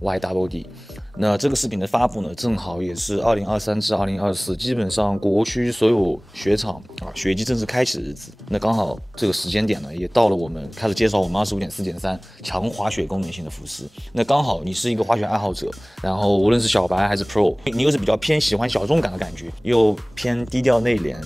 Y W D。那这个视频的发布呢，正好也是二零二三至二零二四，基本上国区所有雪场啊雪季正式开启的日子。那刚好这个时间点呢，也到了我们开始介绍我们二十五点四点三强滑雪功能性的服饰。那刚好你是一个滑雪爱好者，然后无论是小白还是 Pro，你又是比较偏喜欢小众感的感觉，又偏低调内敛。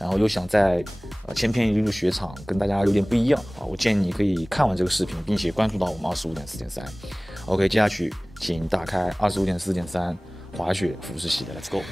然后又想在呃千篇一律的雪场跟大家有点不一样啊，我建议你可以看完这个视频，并且关注到我们二十五点四点三。OK，接下去请打开二十五点四点三滑雪服饰系列，Let's go。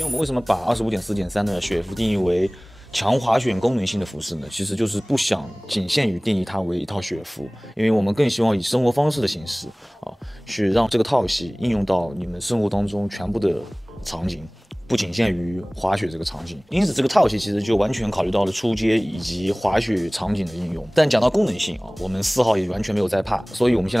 因为，我们为什么把二十五点四点三的雪服定义为强滑雪功能性的服饰呢？其实就是不想仅限于定义它为一套雪服，因为我们更希望以生活方式的形式啊，去让这个套系应用到你们生活当中全部的场景，不仅限于滑雪这个场景。因此，这个套系其实就完全考虑到了出街以及滑雪场景的应用。但讲到功能性啊，我们丝毫也完全没有在怕。所以，我们先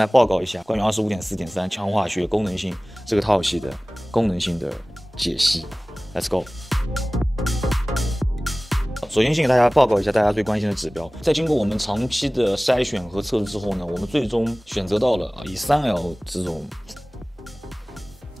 来报告一下关于二十五点四点三强化雪功能性这个套系的功能性的。解析，Let's go。首先，先给大家报告一下大家最关心的指标。在经过我们长期的筛选和测试之后呢，我们最终选择到了啊，以三 L 这种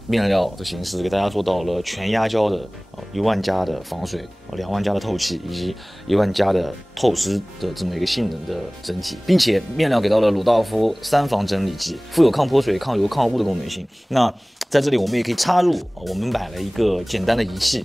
面料的形式，给大家做到了全压胶的啊一万加的防水，啊两万加的透气，以及一万加的透湿的这么一个性能的整体，并且面料给到了鲁道夫三防整理剂，富有抗泼水、抗油、抗污的功能性。那在这里，我们也可以插入啊，我们买了一个简单的仪器。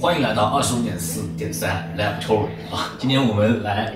欢迎来到二十五点四点三 Laboratory 啊！今天我们来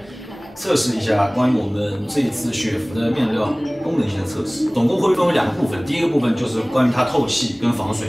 测试一下关于我们这次雪服的面料功能性的测试。总共会分为两个部分，第一个部分就是关于它透气跟防水，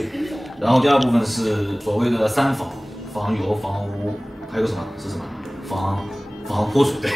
然后第二部分是所谓的三防：防油、防污，还有什么？是什么？防防泼水。对。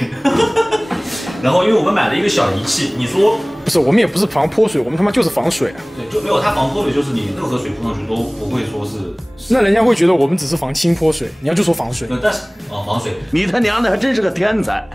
然后，因为我们买了一个小仪器，你说不是？我们也不是防泼水，我们他妈就是防水。对，就没有它防泼水，就是你任何水泼上去都不会说是。那人家会觉得我们只是防轻泼水，你要就说防水。但是啊，防水，你他娘的还真是个天才。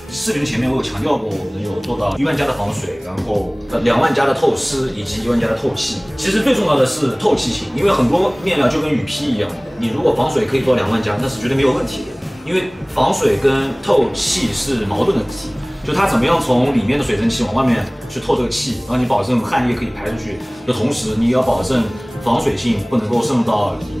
视频前面我有强调过，我们有做到一万加的防水，然后两万加的透湿以及一万加的透气。其实最重要的是透气性，因为很多面料就跟雨披一样，你如果防水可以做两万加，那是绝对没有问题的。因为防水跟透气是矛盾的题，就它怎么样从里面的水蒸气往外面去透这个气，然后你保证汗液可以排出去的同时，你也要保证防水性不能够渗入到里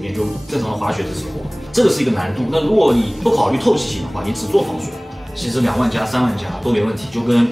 面，就正常的滑雪的时候，这个是一个难度。那如果你不考虑透气性的话，你只做防水，其实两万加、三万加都没问题，就跟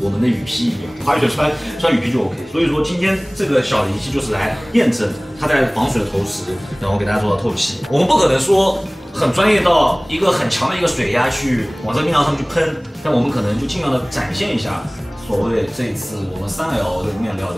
我们的雨披一样，滑雪穿穿雨披就 OK。所以说今天这个小仪器就是来验证它在防水的同时，然后给大家做到透气。我们不可能说。很专业到一个很强的一个水压去往这个面料上去喷，但我们可能就尽量的展现一下所谓这次我们三 L 这个面料的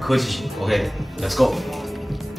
科技性。OK，Let's go。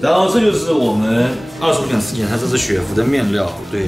然后这就是我们二十五点四件，它这是雪服的面料，对，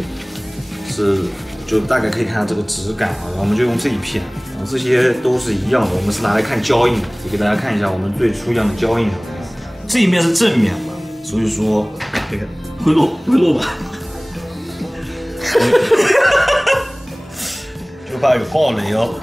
是就大概可以看到这个质感啊。然后我们就用这一片，啊，这些都是一样的。我们是拿来看胶印，也给大家看一下我们最初样的胶印。这一面是正面嘛，所以说这个会落会落吧。就怕有爆雷哦。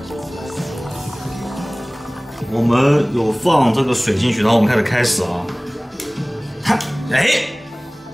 我们有放这个水进去，然后我们开始开始啊。它哎，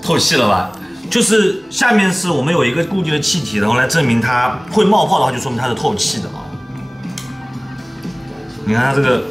透气了吧？就是下面是我们有一个固定的气体，然后来证明它会冒泡的话，就说明它是透气的啊。你看它这个，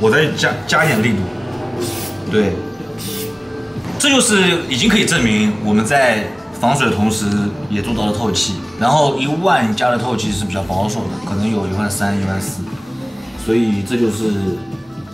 我再加加一点力度，对，这就是已经可以证明我们在。防水的同时也做到了透气，然后一万加的透气是比较保守的，可能有一万三、一万四，所以这就是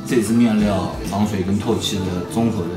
这支面料防水跟透气的综合的。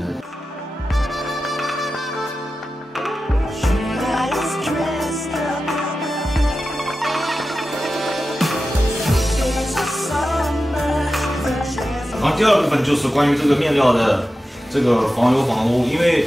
然后第二部分就是关于这个面料的这个防油防污，因为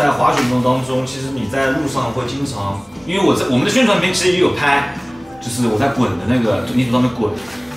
在滑雪运动当中，其实你在路上会经常，因为我在我们的宣传片其实也有拍，就是我在滚的那个泥土上面滚，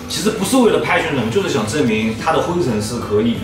其实不是为了拍宣传，就是想证明它的灰尘是可以，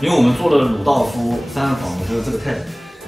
因为我们做了鲁道夫三房，我觉得这个太，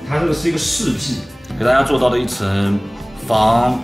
它这个是一个试剂，给大家做到了一层防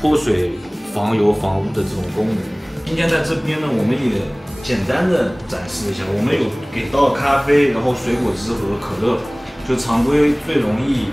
泼水、防油、防污的这种功能。今天在这边呢，我们也简单的展示一下，我们有给到咖啡，然后水果汁和可乐，就常规最容易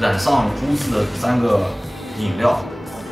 染上污渍的三个饮料，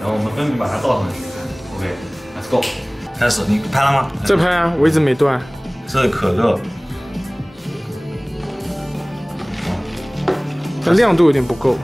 然后我们分别把它倒上去看。OK，Let's go，开始，你拍了吗？在拍啊，我一直没断。这是可乐，它亮度有点不够。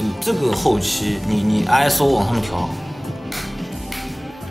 你这个后期你你 ISO 往上面调，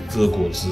这是果汁，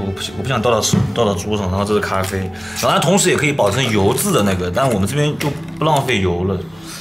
我不想我不想倒到倒到桌上，然后这是咖啡，然后它同时也可以保证油渍的那个，但我们这边就不浪费油了，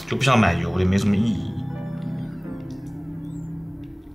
就不想买油，也没什么意义。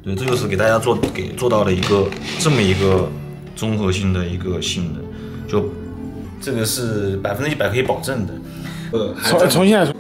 对，这就是给大家做给做到了一个这么一个综合性的一个性能，就这个是百分之一百可以保证的。呃，还重在重新来说，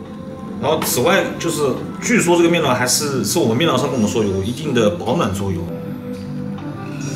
然后此外就是，据说这个面料还是是我们面料商跟我们说有一定的保暖作用。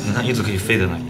你看，一直可以飞在那里。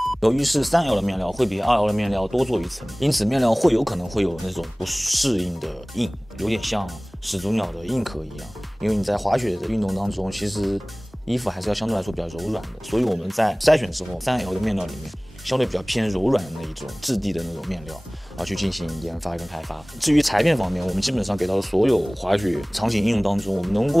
由于是三 L 的面料会比二 L 的面料多做一层，因此面料会有可能会有那种不适应的硬，有点像始祖鸟的硬壳一样。因为你在滑雪的运动当中，其实衣服还是要相对来说比较柔软的，所以我们在筛选之后，三 L 的面料里面相对比较偏柔软的那一种质地的那种面料啊，去进行研发跟开发。至于裁片方面，我们基本上给到了所有滑雪场景应用当中，我们能够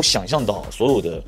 想象到所有的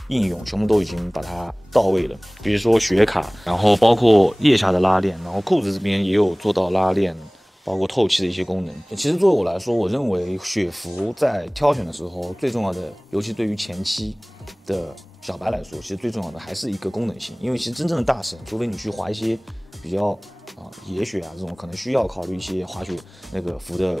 应用全部都已经把它到位了。比如说雪卡，然后包括腋下的拉链，然后扣子这边也有做到拉链，包括透气的一些功能。其实作为我来说，我认为雪服在挑选的时候最重要的，尤其对于前期的小白来说，其实最重要的还是一个功能性。因为其实真正的大神，除非你去滑一些比较啊野雪啊这种，可能需要考虑一些滑雪那个服的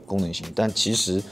功能性，但其实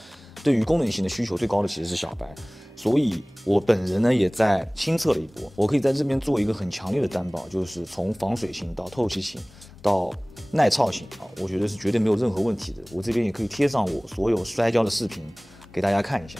对于功能性的需求最高的其实是小白。所以我本人呢也在亲测了一波，我可以在这边做一个很强烈的担保，就是从防水性到透气性到耐操性啊，我觉得是绝对没有任何问题的。我这边也可以贴上我所有摔跤的视频给大家看一下。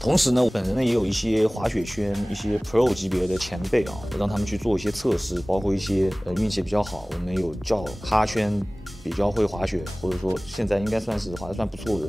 同时呢，我本人呢也有一些滑雪圈一些 Pro 级别的前辈啊，我让他们去做一些测试，包括一些呃运气比较好，我们有叫哈圈比较会滑雪，或者说现在应该算是滑的算不错的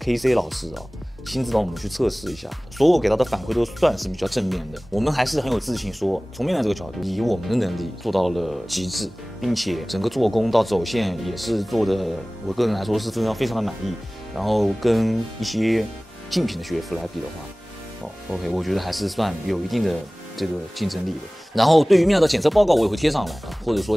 KC 老师啊，亲自帮我们去测试一下，所有给到的反馈都算是比较正面的。我们还是很有自信说，从面料这个角度，以我们的能力做到了极致，并且整个做工到走线也是做的，我个人来说是非常非常的满意。然后跟一些竞品的学服来比的话，哦，OK，我觉得还是算有一定的这个竞争力的。然后对于面料的检测报告，我也会贴上来啊，或者说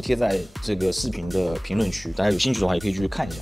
贴在这个视频的评论区，大家有兴趣的话也可以去看一下。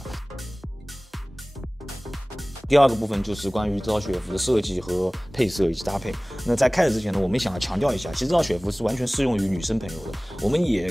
第二个部分就是关于这套雪服的设计和配色以及搭配。那在开始之前呢，我们想要强调一下，其实这套雪服是完全适用于女生朋友的。我们也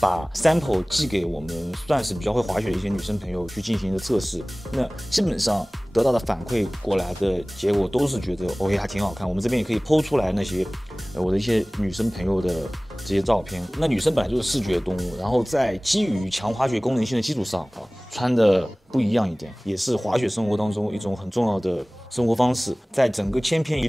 把 sample 寄给我们算是比较会滑雪的一些女生朋友去进行一个测试。那基本上得到的反馈过来的结果都是觉得 OK 还挺好看。我们这边也可以剖出来那些我的一些女生朋友的这些照片。那女生本来就是视觉动物，然后在基于强滑雪功能性的基础上啊，穿的不一样一点，也是滑雪生活当中一种很重要的生活方式。在整个千篇一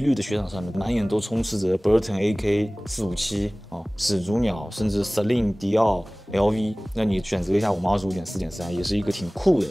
律的雪场上面，满眼都充斥着 Burton AK 四五七啊，始祖鸟，甚至 Celine、迪奥、LV。那你选择一下我们二十五点四点三，也是一个挺酷的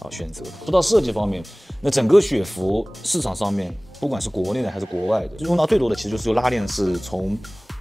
啊选择。说到设计方面，那整个雪服市场上面，不管是国内的还是国外的，用到最多的其实就是拉链是从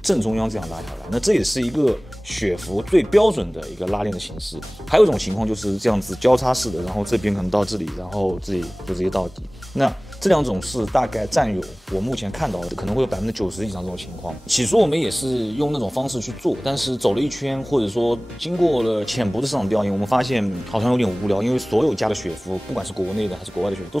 正中央这样拉下来，那这也是一个雪服最标准的一个拉链的形式。还有一种情况就是这样子交叉式的，然后这边可能到这里，然后这里就直接到底。那这两种是大概占有我目前看到的，可能会有百分之九十以上这种情况。起初我们也是用那种方式去做，但是走了一圈，或者说经过了浅薄的市场调研，我们发现好像有点无聊，因为所有家的雪服，不管是国内的还是国外的雪服，都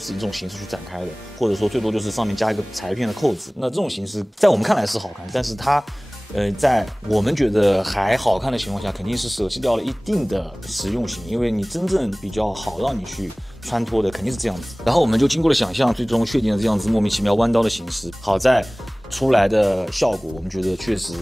是以这种形式去展开的，或者说最多就是上面加一个裁片的扣子。那这种形式在我们看来是好看，但是它呃，在我们觉得还好看的情况下，肯定是舍弃掉了一定的实用性，因为你真正比较好让你去穿脱的肯定是这样子。然后我们就经过了想象，最终确定了这样子莫名其妙弯刀的形式。好在出来的效果，我们觉得确实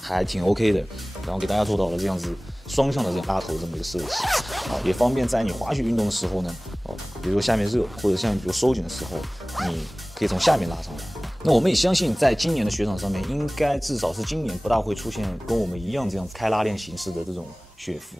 还挺 OK 的。然后给大家做到了这样子双向的这样拉头这么一个设计，啊，也方便在你滑雪运动的时候呢，哦，比如说下面热或者像比如收紧的时候，你可以从下面拉上来。那我们也相信，在今年的雪场上面，应该至少是今年不大会出现跟我们一样这样子开拉链形式的这种雪服，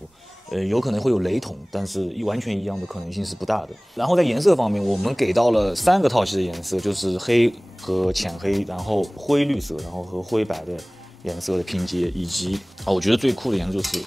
呃，有可能会有雷同，但是一完全一样的可能性是不大的。然后在颜色方面，我们给到了三个套系的颜色，就是黑和浅黑，然后灰绿色，然后和灰白的颜色的拼接，以及啊，我觉得最酷的颜色就是。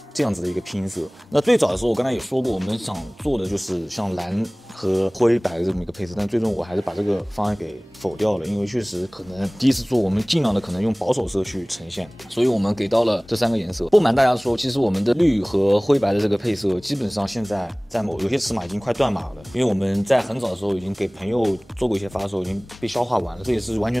这样子的一个拼色。那最早的时候，我刚才也说过，我们想做的就是像蓝和灰白的这么一个配色，但最终我还是把这个方案给否掉了，因为确实可能第一次做，我们尽量的可能用保守色去呈现，所以我们给到了这三个颜色。不瞒大家说，其实我们的绿和灰白的这个配色，基本上现在在某有些尺码已经快断码了，因为我们在很早的时候已经给朋友做过一些发售，已经被消化完了，这也是完全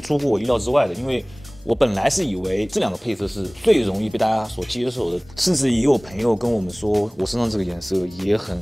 出乎我意料之外的，因为。我本来是以为这两个配色是最容易被大家所接受的，甚至也有朋友跟我们说，我身上这个颜色也很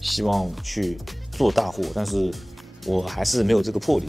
希望去做大货，但是我还是没有这个魄力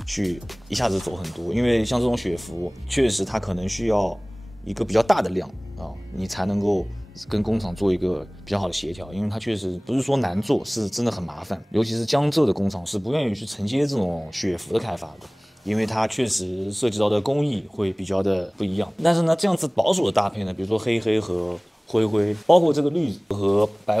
去一下子走很多，因为像这种雪服，确实它可能需要一个比较大的量啊，你才能够跟工厂做一个比较好的协调，因为它确实不是说难做，是真的很麻烦，尤其是江浙的工厂是不愿意去承接这种雪服的开发的。因为它确实涉及到的工艺会比较的不一样，但是呢，这样子保守的搭配呢，比如说黑黑和灰灰，包括这个绿和白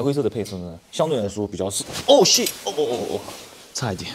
灰色的配色呢，相对来说比较是。哦，谢，哦哦哦哦，差一点。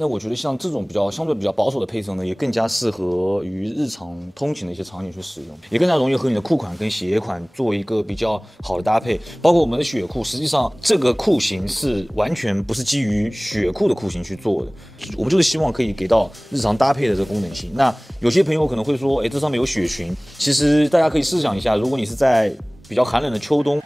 那我觉得像这种比较相对比较保守的配色呢，也更加适合于日常通勤的一些场景去使用，也更加容易和你的裤款跟鞋款做一个比较好的搭配。包括我们的雪裤，实际上这个裤型是完全不是基于雪裤的裤型去做的，我们就是希望可以给到日常搭配的这个功能性。那有些朋友可能会说，哎，这上面有雪裙，其实大家可以试想一下，如果你是在比较寒冷的秋冬，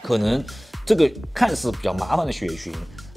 可能这个看似比较麻烦的雪裙。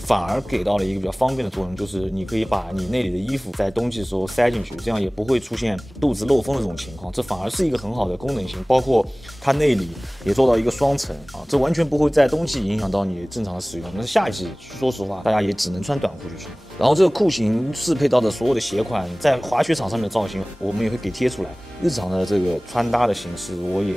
反而给到了一个比较方便的作用，就是你可以把你内里的衣服在冬季的时候塞进去，这样也不会出现肚子漏风的这种情况。这反而是一个很好的功能性，包括它内里也做到一个双层啊，这完全不会在冬季影响到你正常的使用。那夏季，说实话，大家也只能穿短裤去穿。然后这个裤型适配到的所有的鞋款，在滑雪场上面的造型，我们也会给贴出来。日常的这个穿搭的形式，我也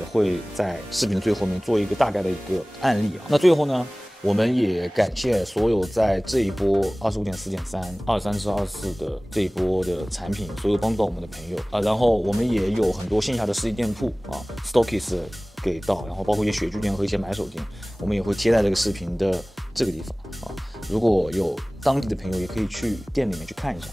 会在视频的最后面做一个大概的一个案例啊。那最后呢？我们也感谢所有在这一波二十五点四点三二三至二四的这一波的产品，所有帮助到我们的朋友啊。然后我们也有很多线下的实体店铺啊 stockis 给到，然后包括一些雪具店和一些买手店，我们也会贴在这个视频的这个地方啊。如果有当地的朋友，也可以去店里面去看一下。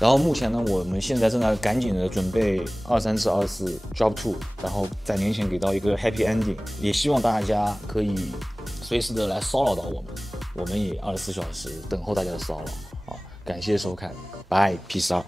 然后目前呢，我们现在正在赶紧的准备二三至二四 Drop Two，然后在年前给到一个 Happy Ending，也希望大家可以。随时的来骚扰到我们，我们也二十四小时等候大家的骚扰。好，感谢收看，拜，peace out。